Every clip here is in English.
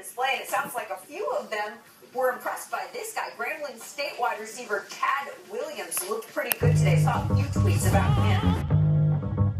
display, and it sounds like a few of them were impressed by this guy. Grambling State wide receiver Chad Williams looked pretty good today. Saw a few tweets about him.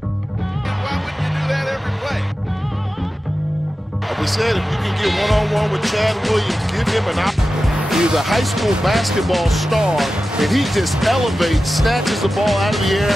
Why wouldn't you do that every play? Like we said, if you can get one-on-one with Chad Williams, give him an opportunity. He's a high school basketball star, and he just elevates, snatches the ball out of the air.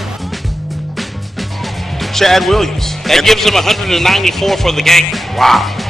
Chad Williams. That gives him 194 for the game. Wow.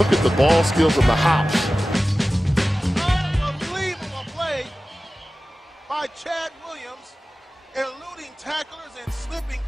Look at the ball skills of the hops. Unbelievable play by Chad Williams, eluding tacklers and slipping.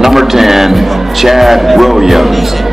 Number 10, Chad Williams.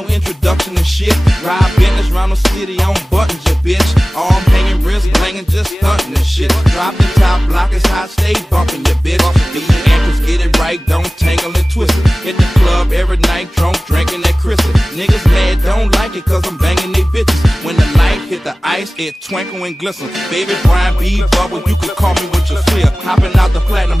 Introduction and shit. Ride business round the city on buttons, ya bitch. Arm hanging, wrist banging, just stunting and shit. Drop the top, block is hot, stay bumping, ya bitch. These ankles get it right, don't tangle and twist it. Hit the club every night, drunk, drinking that crystal. Niggas mad, don't like it, cause I'm banging they bitches. When the light hit the ice, it twinkle and glisten. Baby Brian B. Bubble, you can call me with your fear. Hopping out the platinum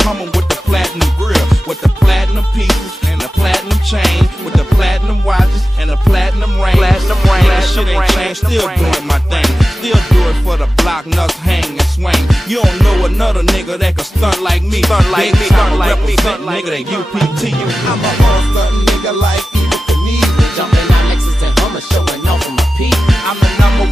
hummer with the platinum grill. With the platinum pieces and the platinum chain. With the platinum watches and the platinum ring. Platinum ring, that shit ain't changed. Still doing my thing. Still do it for the block nuts, hang and swing. You don't know another nigga that can stunt like me. Stunt like me, stunt like me, stunt nigga that UPT. I'm a hard stunting nigga like Evel Knievel. Jumping on Lexus and Hummer, showing off from my peak. I'm the number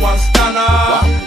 one stunner.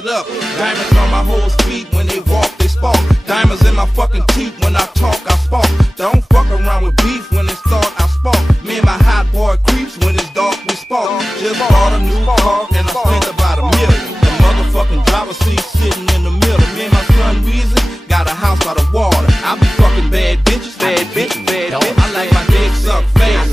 It up. Diamonds on my hoes' feet when they walk, they spark. Diamonds in my fucking teeth when I talk, I spark. Don't fuck around with beef when it's start, I spark. Me and my hot boy creeps when it's dark, we spark. Just bought a new car and I spent about a million. The motherfucking driver seat sitting in the middle. Me and my son Weezy got a house by the water. I be fucking bad bitches, bad bitches, bad bitches. I like my dick suck fast.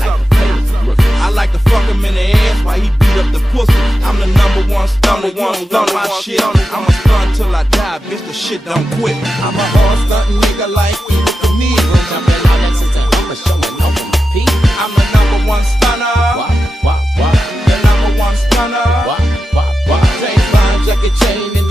I like to fuck him in the ass while he up the pussy. I'm the number one stunner, one stun my shit. I'ma stun till I die, bitch, the shit don't quit. I'm a hard stunting nigga like Knievel. Jumping on Lexus and Hummer, showing off my peak. I'm the number one stunner, Wop, wop, wop, the number one stunner. wop, wop, wop. James Bond jacket chain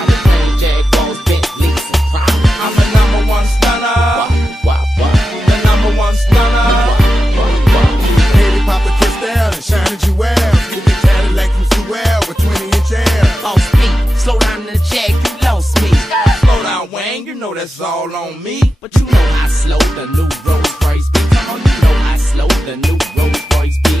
slow the new Rolls Royce beat. Come on, you know I slow the new Rolls Royce beat.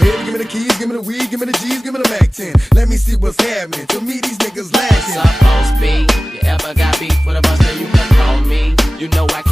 Baby, give me the keys, give me the weed, give me the G's, give me the Mac 10. Let me see what's happening. To me, these niggas What's lacking. up, boss B? You ever got beef with a buster, you can call me. You know I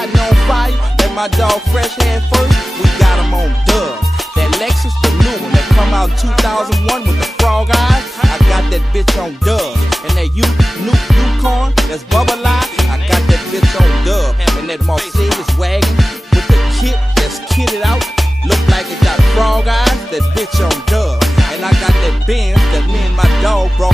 Hot on fire? That my dog Fresh head first? We got him on dubs. That Lexus, the new one that come out in 2001 with the frog eyes, I got that bitch on dubs. And that U, new Yukon, that's bubble eye, I got that bitch on dub. And that Mercedes wagon with the kit that's kitted out, look like it got frog eyes, that bitch on dub. And I got that Benz that me and my dog brought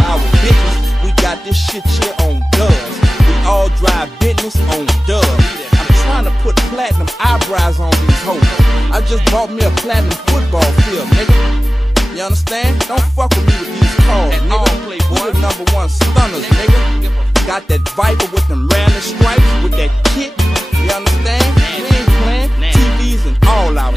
for our business. We got this shit here on dubs. We all drive business on dubs. I'm trying to put platinum eyebrows on these hoes. I just bought me a platinum football field, nigga. You understand? Don't fuck with me with these cars, At nigga. all, playboy. We the number one stunners, nigga. Got that Viper with them rally stripes, with that kit. You understand? We ain't playing. TVs and all our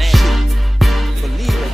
shit. Believe it,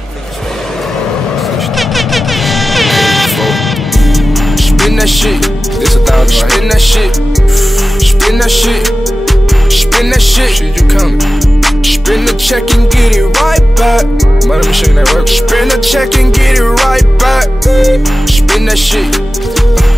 Spin that shit. It's a thousand. Spin that shit. Spin that shit. Spin that shit. Shit, you coming? Spin the check and get it right back. Money machine that work. Spin the check and get it right back. Spin that shit.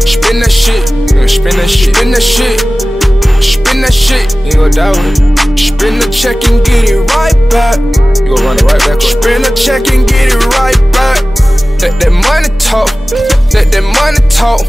Spin that shit. Spin that shit. Spin that shit. Spin that shit. You ain't gon' die with it. Spin the check and get it right back. You gon' run it right back. Spin the check and get it right back. Let that money talk. Let that money talk.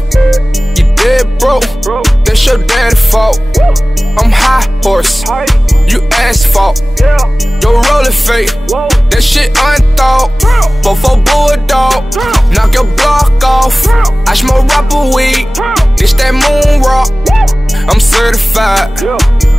You dead broke. That's your daddy fault. I'm high horse. You asphalt. Your rolling fake. That shit unthought. Before bulldog. Knock your block off. I smoke rapper weed. This that moon rock. I'm certified.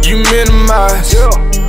You minimize.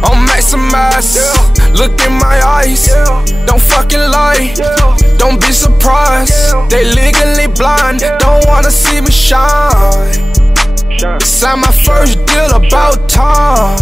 I'm maximize. Look in my eyes. Don't fucking lie. Don't be surprised. They legally blind. Don't wanna see me shine. Sign my first deal about time.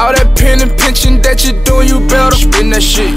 All that pen and pinching that you do, you better spin that shit.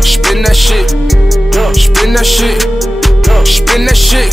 Spin that shit. Spin that shit. Spin that shit.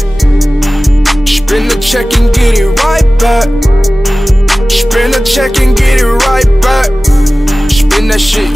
Spin the check and get it right back. Spin the check and get it right back. Spin that shit.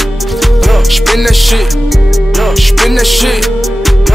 Spin that shit. Spin that shit.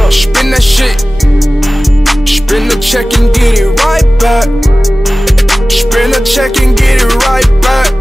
Spin that shit. Spin the check and get it right back. Spin the check and get it right back.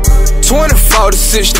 24 to 60.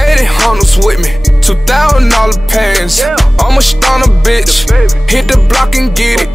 80 hunters with me. Two thousand dollar pants. I'm a stunner bitch. Hit the block and get it.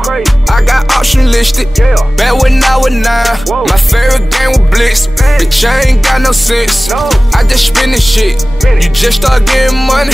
I got option listed. Back when I was nine. My favorite game was Blitz. Bitch, I ain't got no sense. I just spend this shit. You just start getting money.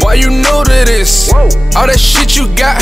Boy, you new to this. All that shit you got.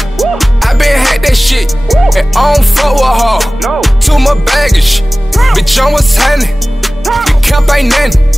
I been had that shit. And I don't fuck with her. Too much baggage. Bitch, I'm what's happening. The cap ain't nothing.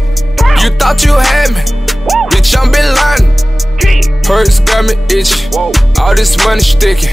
You thought you had me. Bitch, I'm been lying. Purse got me itching. All this money sticking.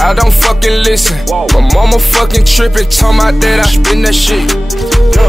I don't fucking listen. My mama fucking tripping. Talking about that I spin that shit.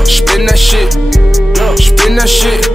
Spin that shit. Spin that shit.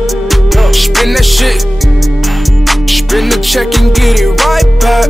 Spin that shit. Spin the check and get it right back.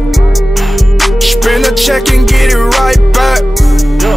Spin the check and get it right back.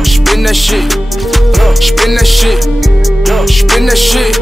Spin that shit. That shit.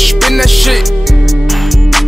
Spin that shit.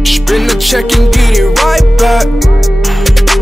Spin the check and get it right back.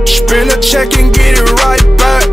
Spin the check and get it right back.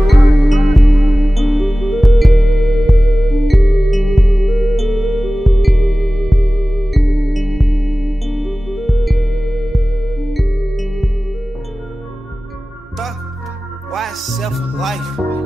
Why self life?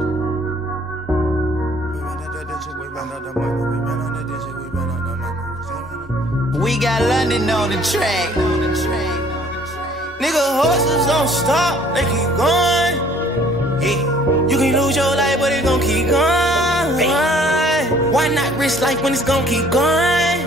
We got London on the track. Nigga, horses don't stop, they keep going. Yeah. You can lose your life, but it gon' keep going. Why not risk life when it's gon' keep going?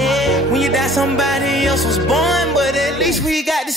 Yeah. When you die, somebody else was born, but at least we got to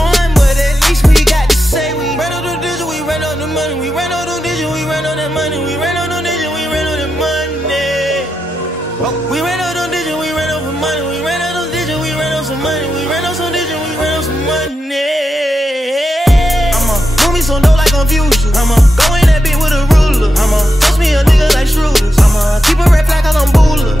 confuse you. I'ma go in that bitch with a ruler. I'ma toast me a nigga like Schroeder's. I'ma keep a red flag cause I'm booler.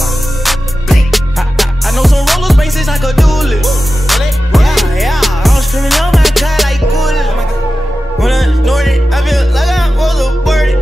I, I, know some roller spaces I could do it. Yeah, yeah. I'm screaming on my god like cool. When I snort it, I feel like I was aborted.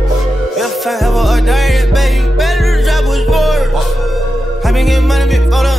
If I ever a diet, baby, better drop was words. I been getting money before the